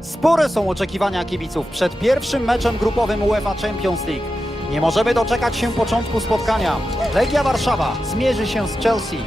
Spore są oczekiwania kibiców przed pierwszym meczem grupowym UEFA Champions League. Nie możemy doczekać się początku spotkania. Legia Warszawa zmierzy się z Chelsea.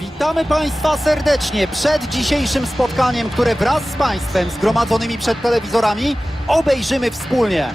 Witamy Państwa serdecznie przed dzisiejszym spotkaniem, które wraz z Państwem zgromadzonymi przed telewizorami obejrzymy wspólnie.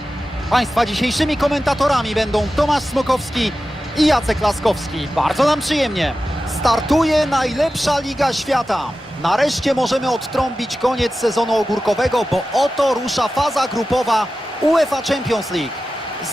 Państwa dzisiejszymi komentatorami będą Tomasz Smokowski i Jacek Laskowski. Bardzo nam przyjemnie. Startuje najlepsza Liga Świata. Nareszcie możemy odtrąbić koniec sezonu ogórkowego, bo oto rusza faza grupowa UEFA Champions League.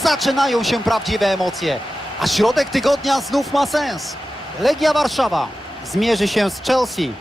Zaczynają się prawdziwe emocje, a środek tygodnia znów ma sens. Legia Warszawa zmierzy się z Chelsea.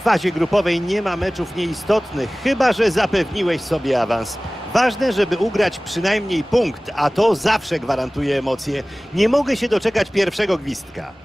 W fazie grupowej nie ma meczów nieistotnych, chyba że zapewniłeś sobie awans. Ważne, żeby ugrać przynajmniej punkt, a to zawsze gwarantuje emocje. Nie mogę się doczekać pierwszego gwizdka.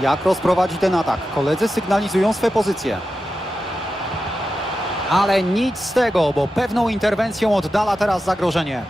Jak rozprowadzi ten atak? Koledzy sygnalizują swe pozycje. Ale nic z tego, bo pewną interwencją oddala teraz zagrożenie.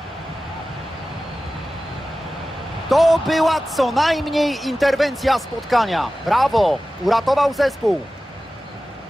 To była co najmniej interwencja spotkania. Brawo! Uratował zespół.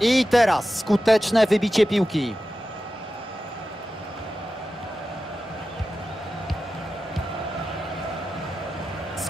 I teraz skuteczne wybicie piłki.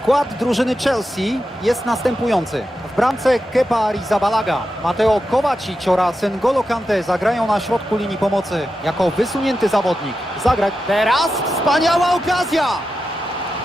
Skład drużyny Chelsea jest następujący. W bramce Kepa Arrizabalaga, Mateo Kovacic oraz N'Golo Kante zagrają na środku linii pomocy jako wysunięty zawodnik. Zagrać teraz wspaniała okazja!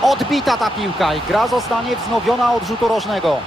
Odbita ta piłka i gra zostanie wznowiona od rzutu rożnego.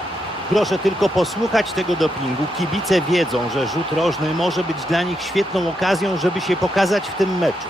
Proszę tylko posłuchać tego dopingu. Kibice wiedzą, że rzut rożny może być dla nich świetną okazją, żeby się pokazać w tym meczu.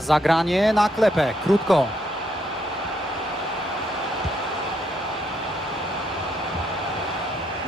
Zagranie na klepę, krótko.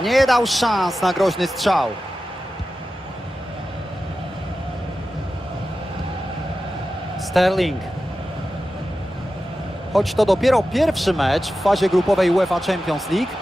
Nie dał szans na groźny strzał. Sterling. Choć to dopiero pierwszy mecz w fazie grupowej UEFA Champions League,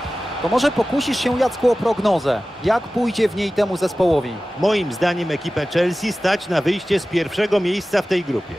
to może pokusisz się Jacku o prognozę. Jak pójdzie w niej temu zespołowi? Moim zdaniem ekipę Chelsea stać na wyjście z pierwszego miejsca w tej grupie.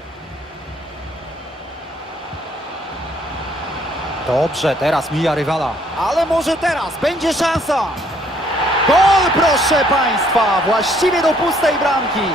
Dobrze, teraz mija rywala. Ale może teraz będzie szansa. Gol, proszę Państwa, właściwie do pustej bramki.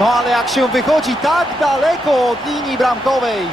No ale jak się wychodzi tak daleko od linii bramkowej.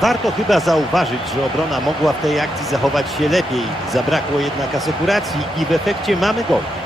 Warto chyba zauważyć, że obrona mogła w tej akcji zachować się lepiej. Zabrakło jednak asekuracji i w efekcie mamy gol.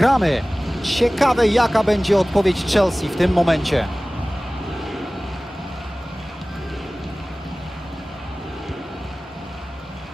Gramy. Ciekawe jaka będzie odpowiedź Chelsea w tym momencie.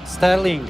Sterling.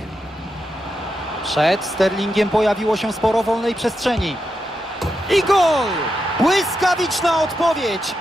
Przed Sterlingiem pojawiło się sporo wolnej przestrzeni. I gol! Błyskawiczna odpowiedź!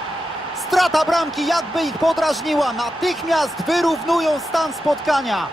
Strata bramki jakby ich podrażniła. Natychmiast wyrównują stan spotkania.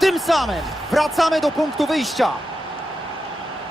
Tym samym wracamy do punktu wyjścia.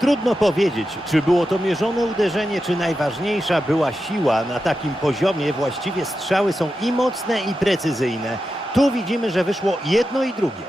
Trudno powiedzieć, czy było to mierzone uderzenie, czy najważniejsza była siła. Na takim poziomie właściwie strzały są i mocne, i precyzyjne. Tu widzimy, że wyszło jedno i drugie.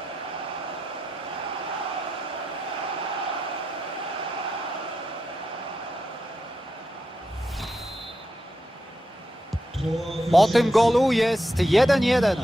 Po tym golu jest 1-1.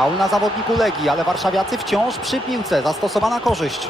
Faul na zawodniku Legii, ale warszawiacy wciąż przy piłce. Zastosowana korzyść.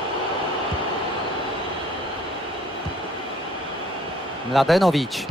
Mladenowicz.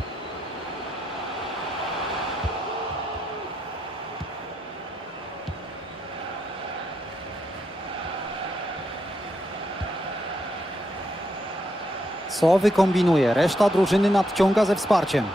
Co wykombinuje? Reszta drużyny nadciąga ze wsparciem.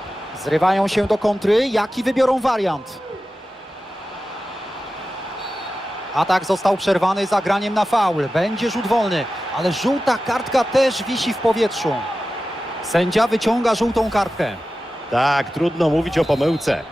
Zrywają się do kontry. Jaki wybiorą wariant? Atak został przerwany zagraniem na faul. Będzie rzut wolny, ale żółta kartka też wisi w powietrzu. Sędzia wyciąga żółtą kartkę. Tak, trudno mówić o pomyłce.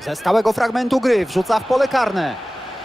Ze stałego fragmentu gry wrzuca w pole karne.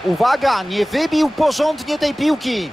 Uwaga, nie wybił porządnie tej piłki.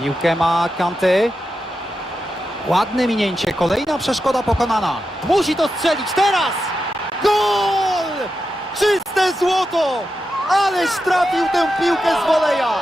Piłkę ma Kanty. Ładne minięcie, kolejna przeszkoda pokonana. Musi to strzelić teraz! Gol! Czyste złoto! Ależ trafił tę piłkę z woleja!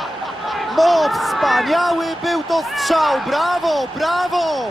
No, wspaniały był to strzał! Brawo, brawo!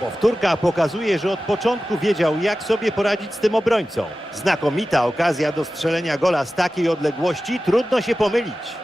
Powtórka pokazuje, że od początku wiedział, jak sobie poradzić z tym obrońcą. Znakomita okazja do strzelenia gola z takiej odległości, trudno się pomylić.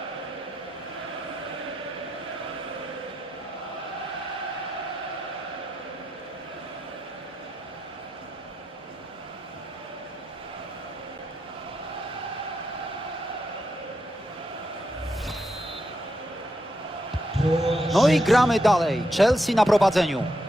No i gramy dalej. Chelsea na prowadzeniu.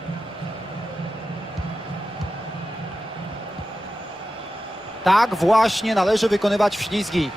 Tak właśnie należy wykonywać wślizgi.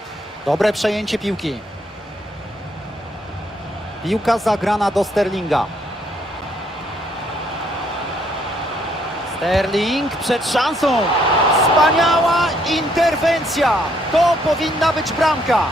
Dobre przejęcie piłki. Piłka zagrana do Sterlinga. Sterling przed szansą. Wspaniała interwencja. To powinna być bramka.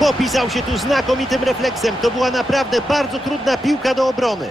Popisał się tu znakomitym refleksem. To była naprawdę bardzo trudna piłka do obrony.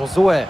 Josue.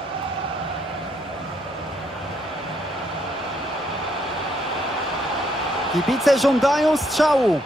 Kibice żądają strzału.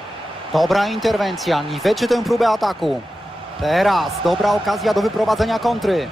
Dobra interwencja, niweczy tę próbę ataku. Teraz dobra okazja do wyprowadzenia kontry.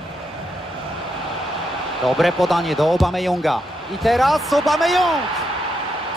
Dobre podanie do Obamejonga. I teraz Obameyong!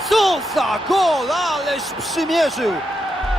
Co za gol! Ależ przymierzył!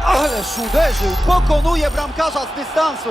Ależ uderzył! Pokonuje bramkarza z dystansu!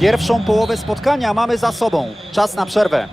Pierwszą połowę spotkania mamy za sobą. Czas na przerwę.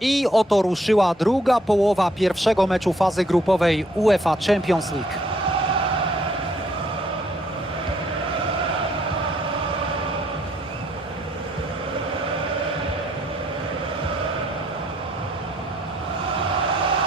I oto ruszyła druga połowa pierwszego meczu fazy grupowej UEFA Champions League.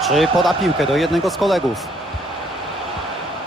Czy poda piłkę do jednego z kolegów?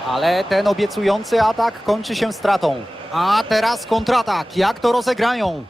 Ale ten obiecujący atak kończy się stratą. A teraz kontratak. Jak to rozegrają?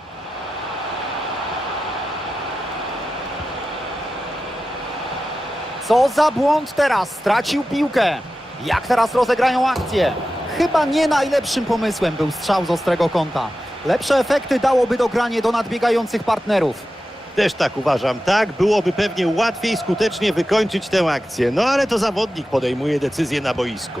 Co za błąd teraz? Stracił piłkę. Jak teraz rozegrają akcję? Chyba nie najlepszym pomysłem był strzał z ostrego kąta. Lepsze efekty dałoby dogranie do nadbiegających partnerów. Też tak uważam. Tak, byłoby pewnie łatwiej skutecznie wykończyć tę akcję. No ale to zawodnik podejmuje decyzję na boisku.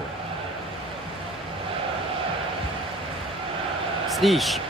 Slisz.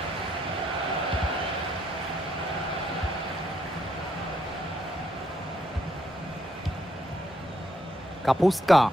Kapustka.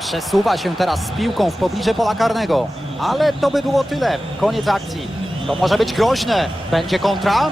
Przesuwa się teraz z piłką w pobliże pola karnego. Ale to by było tyle. Koniec akcji. To może być groźne. Będzie kontra.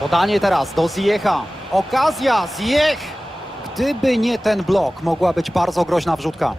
Podanie teraz do Ziecha. Okazja, Ziech! Gdyby nie ten blok, mogła być bardzo groźna wrzutka.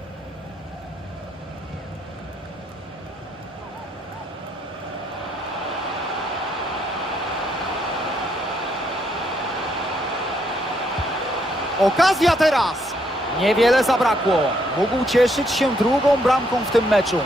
Okazja teraz! Niewiele zabrakło. Mógł cieszyć się drugą bramką w tym meczu.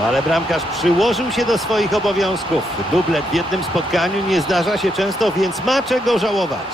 Ale bramkarz przyłożył się do swoich obowiązków. Dublet w jednym spotkaniu nie zdarza się często, więc ma czego żałować.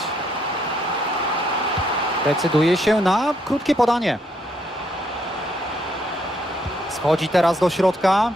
Decyduje się na krótkie podanie. Schodzi teraz do środka.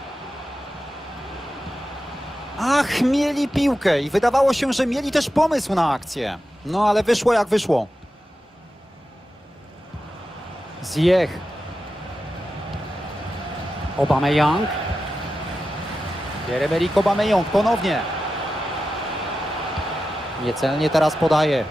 Ach, mieli piłkę i wydawało się, że mieli też pomysł na akcję. No ale wyszło jak wyszło. Zjech. Aubameyang. Pierre-Emerick Aubameyang ponownie. Niecelnie teraz podaje.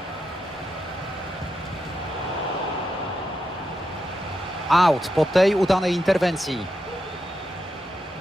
Out po tej udanej interwencji.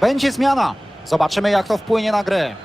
Będzie zmiana. Zobaczymy jak to wpłynie na grę.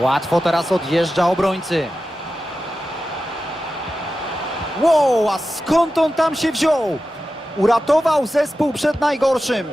Łatwo teraz odjeżdża obrońcy. Wow, a skąd on tam się wziął? Uratował zespół przed najgorszym.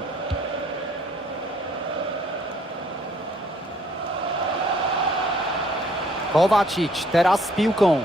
Kowacic teraz z piłką.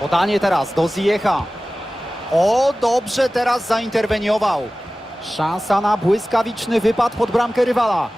Podanie teraz do Ziecha. O, dobrze teraz zainterweniował. Szansa na błyskawiczny wypad pod bramkę rywala.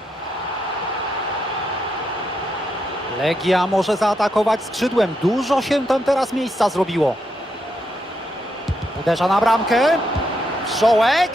Legia może zaatakować skrzydłem. Dużo się tam teraz miejsca zrobiło. Uderza na bramkę. Szołek.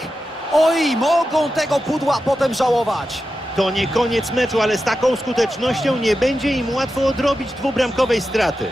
Oj, mogą tego pudła potem żałować. To nie koniec meczu, ale z taką skutecznością nie będzie im łatwo odrobić dwubramkowej straty.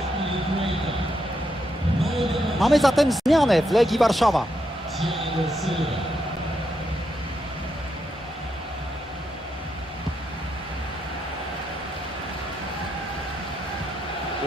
Mamy zatem zmianę w Legii Warszawa.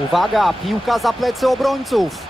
Uwaga, piłka za plecy obrońców.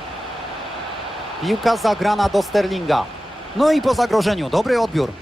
Piłka zagrana do Sterlinga. No i po zagrożeniu, dobry odbiór.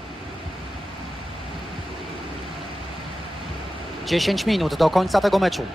10 minut do końca tego meczu.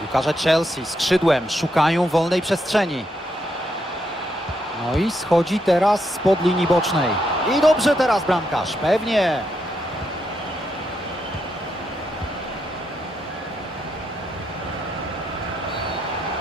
Piłkarze Chelsea skrzydłem szukają wolnej przestrzeni. No i schodzi teraz spod linii bocznej. I dobrze teraz bramkarz, pewnie.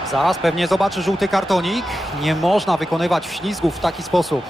Zaraz pewnie zobaczy żółty kartonik. Nie można wykonywać ślizgów w taki sposób.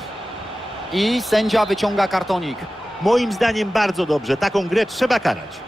I sędzia wyciąga kartonik. Moim zdaniem bardzo dobrze. Taką grę trzeba karać.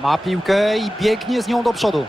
Ma piłkę i biegnie z nią do przodu.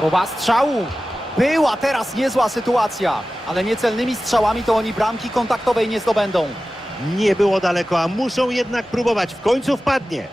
Próba strzału. Była teraz niezła sytuacja, ale niecelnymi strzałami to oni bramki kontaktowej nie zdobędą. Nie było daleko, a muszą jednak próbować. W końcu wpadnie.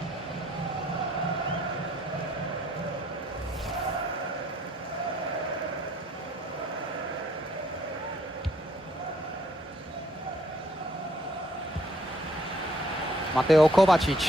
Mateo Kovacic.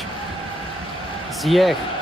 Zjech.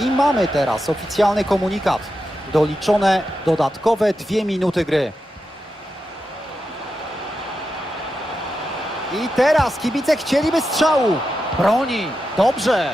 I mamy teraz oficjalny komunikat. Doliczone dodatkowe dwie minuty gry. I teraz kibice chcieliby strzału. Broni. Dobrze.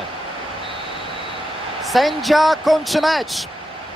Sędzia kończy mecz.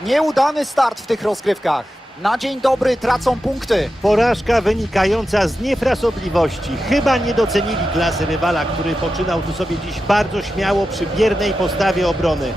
Nieudany start w tych rozgrywkach. Na dzień dobry tracą punkty. Porażka wynikająca z niefrasobliwości. Chyba nie docenili klasy rywala, który poczynał tu sobie dziś bardzo śmiało przy biernej postawie obrony.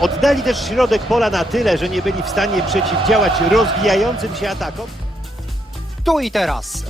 Oddali też środek pola na tyle, że nie byli w stanie przeciwdziałać rozwijającym się atakom. Tu i teraz.